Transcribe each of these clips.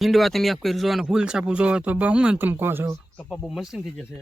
હિંડવા તમે એક કરી જો અને ફૂલ છાપું જો તો બહુ હું તમે કહો છો. કપા બહુ મસ્તી થઈ જશે.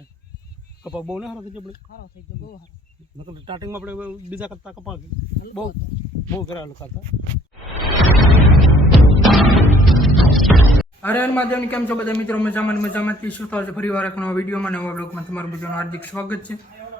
કપા બહુ ના સારો થઈ જશે ખારો થઈ ગયો બહુ સારો મતલબ સ્ટાર્ટિંગમાં આપણે બીજા કરતા કપા બહુ બહુ કરાવેલું કરતા હરેન હર કેમ છો બધા મિત્રો? મજામાં મજામાં થી શું થશે ફરી વાર એક નવા વિડીયોમાં નવા બ્લોગમાં તમારું બધાનું હાર્દિક સ્વાગત છે.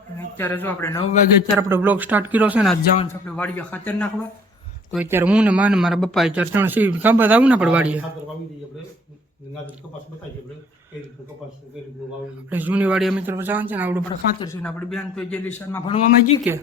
અને અત્યારે જો આપણે નવ વાગે અત્યારે આપણે બ્લોગ સ્ટાર્ટ કર્યો છે ને આજ જવાનું છે આપણે વાડીએ ખાતર નાખવા. તો અત્યારે હું ને માને મારા બપ્પા અત્યારે ત્રણ સી કામ બધા આવું ના આપણે વાડીએ. આપણે કપાસ કપાસ જૂની વાડીએ મિત્રો જવાનું છે ને આવડું આપણે ખાતર છે ને આપણે બેન તો જે દિશામાં ભણવામાં ગઈ કે?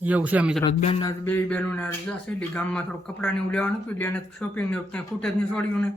એવું છે મિત્રો. બેન બે બેનોને રજા છે એટલે ગામમાં થોડું કપડાને એવું લેવાનું હતું એટલે એને શોપિંગ ને ત્યાં ખૂટે જ નહીં છોડ્યું ને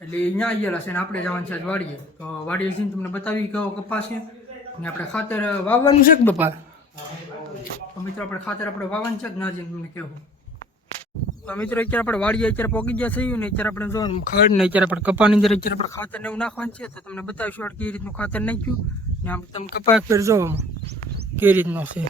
એટલે ત્યાં ગયેલા છે ને આપણે જવાનું છે વાડીએ. તો વાડીએ જઈને તમને બતાવી કેવો કપાસ છે. ને આપણે ખાતર વાવવાનું છે કે બપા? મિત્રો આપણે ખાતર આપણે વાવન છે કે ના જઈને તમને કહેવું. તો મિત્રો અત્યારે આપણે વાડીએ અત્યારે પોગી ગયા થયું ને અત્યારે આપણે જો ખડ ને અત્યારે આપણે કપાની અંદર અત્યારે આપણે ખાતર ને એવું નાખવાનું છે તો તમને બતાવીશું આપણે કઈ રીતનું ખાતર નાખ્યું ને આમ તમે કપા ફેર જો કઈ રીતનો છે.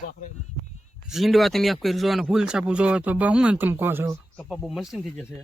ઝીંડવા તમે આપ કરી જો અને ફૂલ છાપું જો તો બહુ હું તમે કહો છો. કપા બહુ મસ્તી થઈ જશે.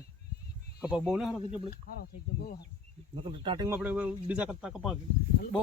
કપા બહુ ના સારો થઈ જશે સારા થઈ ગયો બહુ સારો. મતલબ સ્ટાર્ટિંગમાં આપણે બીજા કરતા કપા બહુ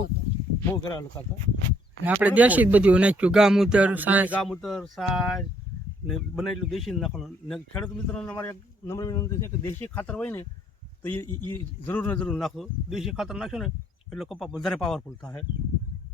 બહુ કરાવેલું ને આપણે દેશી જ બધું નાખ્યું. ગામ ઉતર સાય ગામૂતર સાજ ને બને એટલું દેશી નાખવાનું. ને ખેડૂત મિત્રોને અમારે એક નમ્ર વિનંતી છે કે દેશી ખાતર હોય ને તો એ જરૂર ને જરૂર નાખો. દેશી ખાતર નાખશો ને એટલે કપા વધારે પાવરફુલ થાય.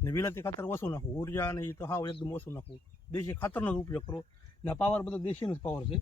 ને વિલાતી ખાતર ઓછું નાખવું. ઊર્જા ને એ તો હાવ એકદમ ઓછું નાખવું. દેશી ખાતરનો જ ઉપયોગ કરો. ને પાવર બધો દેશીનો જ પાવર છે.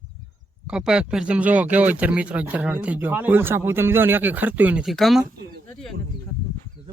કપા એક ફેર તમે જો કેવો અત્યારે મિત્રો અત્યારે થઈ ગયો. ફૂલ સાફ તમે જો ને આખી ખરતું નથી. કામ? નથી.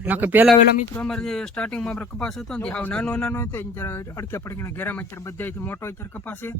નકે પેલા વેલા મિત્રો અમારે જે સ્ટાર્ટિંગમાં આપણે કપાસ હતો ને હાવ નાનો નાનો હતો ને ત્યારે અડકે પડકીને ઘેરામાં અત્યારે બધાથી મોટો અત્યારે કપાસ. છે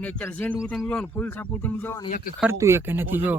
ને અત્યારે ઝીંડવું તમે જો ને ફૂલ છાપું તમે જોવો ને એક ખરતું એક નથી જો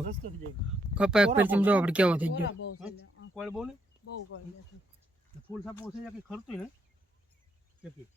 કપાય કપા એક તમે જો આપણે કેવો થઈ ગયો. ફૂલ સાપું છે કે ખરતું ને? એકી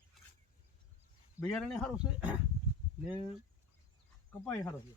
બિયારણ સારું છે. ને કપાઈ સારો છે.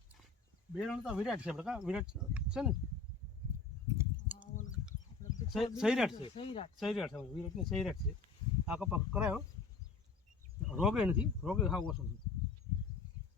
બિયારણ તો વિરાટ છે આપણે કા? વિરાટ છે ને? સૈરાટ છે. સૈરાટ. સૈરાટ છે સહી સૈરાટ છે. આ કપા કરાયો. રોગે નથી. રોગે હાવ ઓછો છે.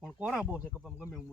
પણ કોરા બહુ છે કપામાં ગમે એવું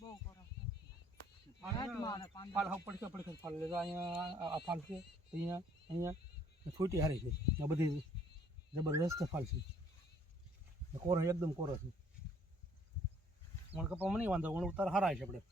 બહુ કોરા ફાલ હાથમાં અને પાંદડા. ફાલ હાવ અહીંયા આ- ફાલ છે અહીંયા અહીંયા. ફૂટી હારી છે. આ બધી જબરદસ્ત ફાલ છે. કોરો એકદમ કોરો છે. વણ કપામાં નહીં વાંધો વણ ઉતાર હારાય છે આપણે.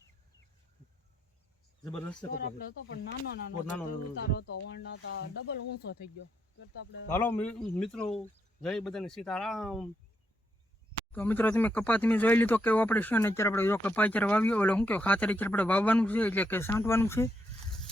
જબરદસ્ત છે કપા આપણે હતો પણ નાનો નાનો નાનો ઉતારો હતો વણના તો ડબલ ઊંચો થઈ ગયો. હાલો મિત્રો જય બધાને સીતારામ. તો મિત્રો તમે કપા તમે જોઈ લીધો કેવો આપણે છે ને અત્યારે આપણે જો કપા અત્યારે વાવ્યો એટલે શું કે ખાતર અત્યારે આપણે વાવવાનું છે એટલે કે છાંટવાનું છે.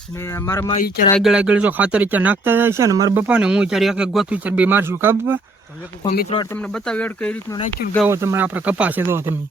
અને મારા માં અત્યારે આગળ આગળ જો ખાતર અત્યારે નાખતા જાય છે ને મારા બપાને હું અત્યારે એક એક ગોથું અત્યારે બે મારશું કાપવા તો મિત્રો તમને બતાવ્યું કઈ રીતનું નાખ્યું ને ગાવો તમે આપણે કપા છે જો તમે.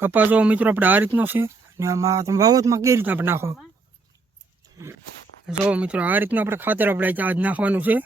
કપા જો મિત્રો આપણે આ રીતનો છે. ને આમાં તમે વાવતમાં કઈ રીતના આપણે નાખો? જો મિત્રો, આ રીતનું આપણે ખાતર આપણે આજ નાખવાનું છે.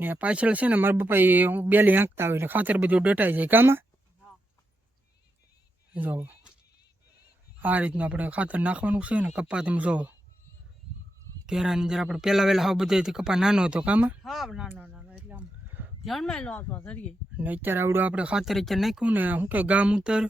ને પાછળ છે ને મારા પપ્પા એ બેલી આંકતા હોય એટલે ખાતર બધું ડટાઈ જાય કામાં? જો. આ રીતનું આપણે ખાતર નાખવાનું છે ને કપા તમે જો. કેરાની અંદર આપણે પહેલાં વહેલા હાવ બધા કપ્પા નાનો હતો કામાં? નાનો નાનો, એટલે આમ ધ્યાનમાં લો હતો જરીએ ને અત્યારે આવડું આપણે ખાતર અત્યારે નાખ્યું ને શું કે ગામ ઉતર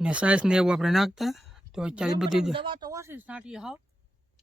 ને સાસ ને એવું આપણે નાખતા. તો અત્યારે બધી જ દવા તો ઓછી જ નાખીએ હાવ.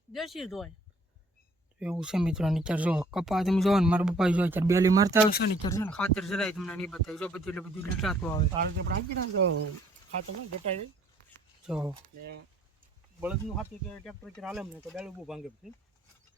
દેશી જ હોય. એવું છે મિત્રો ને અત્યારે જો કપા તમે જો ને મારા પપ્પા જો અત્યારે બેલી મારતા આવશે ને અત્યારે છે ને ખાતર જરાય તમને નહીં બતાવે જો બધું એટલે બધું લટાતું આવે. આ રીતે આપણે હાંકી નાખજો ખાતર ને ગટાઈ જો. ને બળદનું હાથી કે ટ્રેક્ટર કે હાલે ને તો ડાળું બહુ ભાંગે પછી. હમ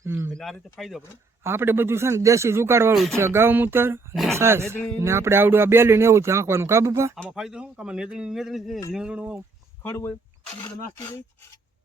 એટલે આ રીતે ફાયદો આપણે આપણે બધું છે ને દેશી જુગાડ વાળું છે. ગાવ મૂતર ને સાસ. ને આપણે આવડું આ બેલી ને એવું છે આંકવાનું કા બાપા? આમાં ફાયદો શું? કે આમાં નેદણી નેદણી ઝીણું ખડ હોય એ બધું નાસ્તી રહી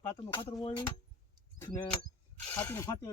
ખાતરનું ખાતર હોય. ને હાથીનું ખાતે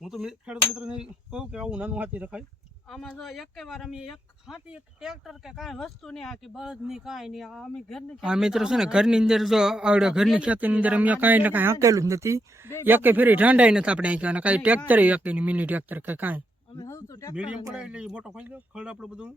હું તો ખેડૂત મિત્રને કહું કે આવું નાનું હાથી રખાય. આમાં જો એક વાર અમે એક હાથી એક ટ્રેક્ટર કે કાંઈ વસ્તુ નહીં આખી બળદની કાંઈ નહીં અમે ઘરની આ મિત્રો છે ને ઘરની અંદર જો આવડે ઘરની ખેતીની અંદર અમે કાંઈ ને કાંઈ હાકેલું જ નથી. એક ફેરી ઠંડાઈ નથી આપણે અહીં અને કાંઈ ટ્રેક્ટર એક મિની ટ્રેક્ટર કે કાંઈ. અમે હવ તો મીડિયમ ટ્રેક્ટર પડે એટલે એ મોટો ફાયદો ખડ આપણું બધું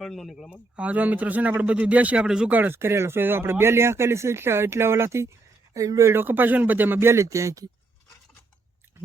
ખડનો નીકળેમાં જો મિત્રો છે ને આપણે બધું દેશી આપણે જુગાડ જ કરેલો છે. આપણે બેલી હાંકેલી છે એટલા એટલા ઓલાથી કપાસ છે ને બધામાં બેલી જ ત્યાં હાંકી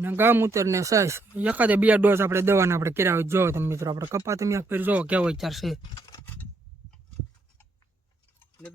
ને ગામ ઉતર ને સાસ એકાદે બે ડોઝ આપણે દવાના આપણે કર્યા હોય. જો તમે મિત્રો આપણે કપા તમે એક ફેર જોવો કેવો વિચાર છે.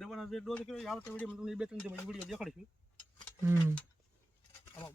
દવાના જે ડોઝ કહેવાય આવતા વિડીયોમાં તમને બે ત્રણ વીડિયો દેખાડીશું. હમ. આમાં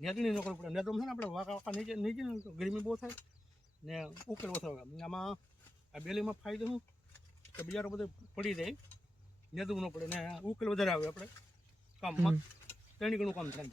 નેદની નોકરી પડે. નેટ છે ને આપણે વાંકા વાંકા નીચે નીચે ગરમી બહુ થાય ને ઉકેલ ઓછો આમાં આ બેલીમાં ફાયદો શું? કે બિયારો બધો પડી જાય. નેદવું ન પડે ને ઉકેલ વધારે આવે આપણે કામમાં. ત્રણ ગણું કામ થાય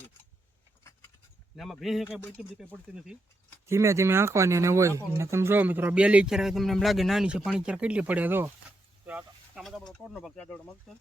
ને આમાં ભેંસ કાંઈ એટલી બધી કાંઈ પડતી નથી. ધીમે ધીમે આંકવાની અને હોય. ને તમે જો મિત્રો બેલી અત્યારે તમને એમ લાગે નાની છે પણ અત્યારે કેટલી પડે તો? આમાં તો આપણો ટોળનો ભાગ છે આ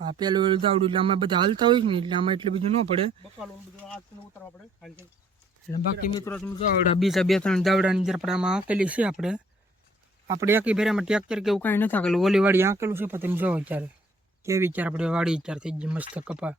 દોડ મગર આ પેલું વેલું દાવડું એટલે આમાં બધા હાલતા હોય ને એટલે આમાં એટલું બધું ન પડે બકાલું બધું આ તેને ઉતારવા પડે હાંજે. અને બાકી મિત્રો તમે જો આવડા બીજા બે ત્રણ દાવડાની અંદર પણ આમાં આંકેલી છે આપણે આપણે એકી ભેરામાં ટ્રેક્ટર કે એવું કાંઈ નથી આકેલું ઓલી વાડી આંકેલું છે પણ તમે જો અત્યારે કેવી અત્યારે આપણે વાડી અત્યારે થઈ ગઈ મસ્ત કપા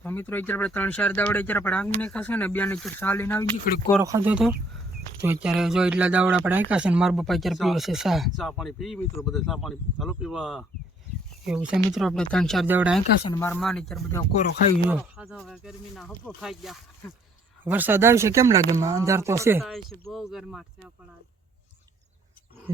તો મિત્રો અત્યારે આપણે ત્રણ ચાર દાવડા અત્યારે આપણે આંગ નાખ્યા છે ને બે ને અત્યારે ચાલીને આવી ગઈ ઘડીક કોરો ખાધો હતો તો અત્યારે જો એટલા દાવડા આપણે આંક્યા છે ને મારા પપ્પા અત્યારે પીવે છે ચા ચા પાણી પી મિત્રો બધા ચા પાણી ચાલો પીવા એવું છે મિત્રો આપણે ત્રણ ચાર દાવડા આંક્યા છે ને મારા માની અત્યારે બધા કોરો ખાઈ ગયો. ગરમીના હપ્પો ખાઈ ગયા. વરસાદ આવશે કેમ લાગે? અંધાર તો છે. બહુ ગરમાટ છે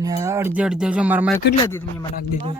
ને અડધે અડધે જો મારા માએ કેટલા દી તમે એમાં નાખી દીધું.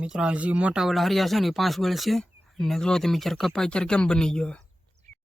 મિત્રો આ જે મોટા ઓલા હરિયા છે ને પાંચ વેળ છે. ને જો તમે ચાર કપાઈ ચાર કેમ બની ગયો?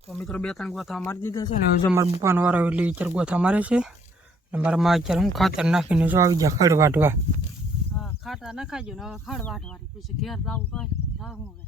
તો મિત્રો બે ત્રણ ગોથા મારી દીધા છે ને જો મારા એટલે ચાર ગોથા મારે છે. ને મારા મા અત્યારે હું ખાતર નાખીને જો આવી જાય ખડ વાટવા ખાટા નખાઈ ગયું ને હવે ખાડ વાટવાની પછી ઘેર જવું હોય જાવું હવે.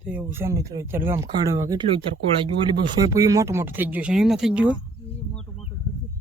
તો એવું છે મિત્રો અત્યારે આમ ખડવા કેટલું અત્યારે કોળાઈ ગયું ઓલી બહુ સોયપું એ મોટું મોટું થઈ ગયું છે એમાં થઈ ગયું એ મોટું મોટું થઈ ગયું.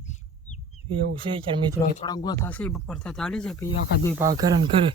એવું છે અત્યારે મિત્રો થોડાક ગોથા છે બપોર થતા ચાલી છે પછી આખા દી પા ઘરે ને ઘરે.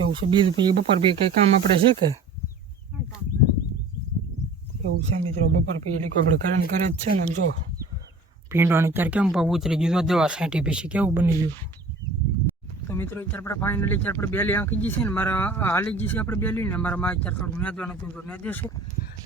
એવું છે બીજું પછી બપોર પછી કંઈ કામ આપણે છે કે? કાંઈ કામ એવું છે મિત્રો બપોર પછી એટલે આપણે ઘરે ને ઘરે જ છે ને જો. ભીંડવાની ત્યારે કેમ પાવ ઉતરી ગયું તો દવા છાંટી પછી કેવું બની ગયું? તો મિત્રો, અત્યારે આપણે ફાઇનલી અત્યારે આપણે બેલી આંખી છે ને, મારા હાલી જઈશે આપણે બેલી ને, મારા માં અત્યારે થોડું નેદવાનું હતું તો ના દેશે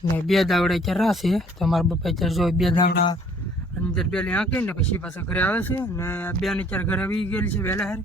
ને બે દાવડા અત્યારે રાશે તો મારા બાપા અત્યારે જો બે દાવડા અંદર બેલી આંકીને પછી પાછા ઘરે આવે છે. ને બેન અત્યારે ઘરે આવી ગયેલી છે વહેલા હારે.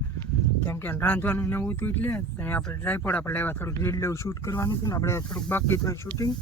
કેમ કે રાંધવાનું ને એવું હતું એટલે અને આપણે ટ્રાયપોડ આપણે લેવા થોડુંક રીલ લેવું શૂટ કરવાનું હતું ને, આપણે થોડુંક બાકી હતું શૂટિંગ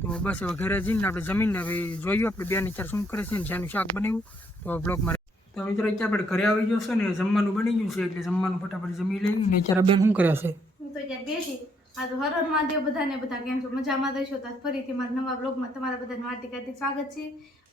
તો બસ હવે ઘરે જઈને આપણે જમીનને હવે જોયું, આપણે બેન અત્યારે શું કરે છે ને, જેનું શાક બનાવ્યું, તો બ્લોગમાં તો મિત્રો અત્યારે આપણે ઘરે આવી ગયો છે ને જમવાનું બની ગયું છે એટલે જમવાનું ફટાફટ જમી લઈ ને અત્યારે બેન શું કર્યા છે? હું તો ત્યાં બેઠી આ તો હર હર મહાદેવ બધાને બધા કેમ છો? મજામાં દઈશો તો ફરીથી મારા નવા બ્લોગમાં તમારા બધાને હાર્દિક હાર્દિક સ્વાગત છે.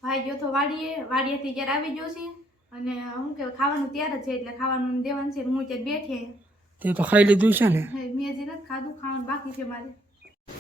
ભાઈ ગયો તો વાડીએ વાડીએથી જ્યારે આવી ગયો છે. અને હું કે ખાવાનું તૈયાર જ છે એટલે ખાવાનું દેવાનું છે. હું અત્યારે બેઠી. તે તો ખાઈ લીધું છે ને? મેં હજી નથી ખાધું ખાવાનું બાકી છે મારે.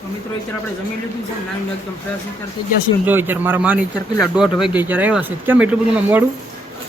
તો મિત્રો અત્યારે આપણે જમી લીધું છે ને એકદમ ફ્રેશ અત્યારે થઈ ગયા છે. અને જો અત્યારે મારા માની અત્યારે કેટલા દોઢ વાગે અત્યારે આવ્યા છે. કેમ એટલું બધું મોડું?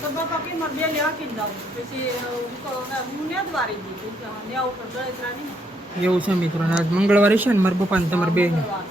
તો બાપા કે મારે બેને હાંકીને જાવું પછી હું હવે હું નેદવારી દીધી કે હા, નેવું પર ગળતરા નહીં. એવું છે મિત્રો ને આજ મંગળવારે છે ને મારા પપ્પાને તમારે બે વાર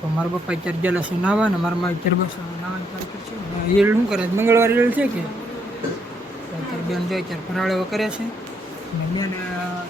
તો મારા પપ્પા અત્યારે ગયેલા છે નાવા ને મારા અત્યારે બસ નાવાની તારીખ છે. ને ઈલ શું કરે? મંગળવારે ઈલ છે કે? અત્યારે બેન જો અત્યારે ફરાળ કરે છે. બેન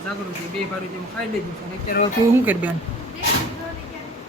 જાગૃતિ બે બારું જેમ ખાઈ લીધું છે. અત્યારે હવે તું શું કરી બેન?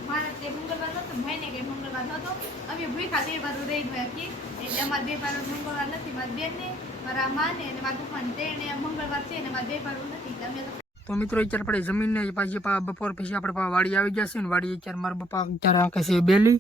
મારે તે મંગળવાર હતો ભાઈને કઈ મંગળવાર હતો અમે ભૂખા બે બારું રહી ગયા કે એટલે અમારે બે બારું મંગળવાર નથી. મારા બેનને મારા માને અને મારા પપ્પાને. તેને મંગળવાર છે ને મારા બે બારું નથી. એટલે અમે તો તો મિત્રો અત્યારે આપણે જમીનને પાછી પા બપોર પછી આપણે પા વાડી આવી જશે ને વાડી અત્યારે મારા પપ્પા અત્યારે આંખે છે બેલી.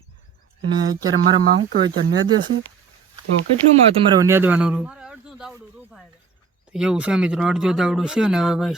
અને અત્યારે મારા માં શું કહેવાય અત્યારે નેદે છે. તો કેટલું માં તમારે નેદવાનું રહ્યું મારે અડધું તો એવું છે મિત્રો અડધો દાવડું છે ને હવે ભાઈ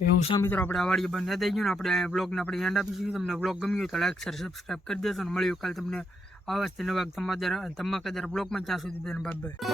એવું છે મિત્રો આપણે આ વાડી બંધ થઈ ગયું ને આપણે બ્લોગને આપણે એન્ડ આપીશું તમને બ્લોગ ગમ્યું હોય તો લાઈક શેર સબસ્ક્રાઈબ કરી દેજો અને મળ્યું કાલે તમને આવા જ નવા ધમાકેદાર ધમાકેદાર બ્લોગમાં ત્યાં સુધી બાય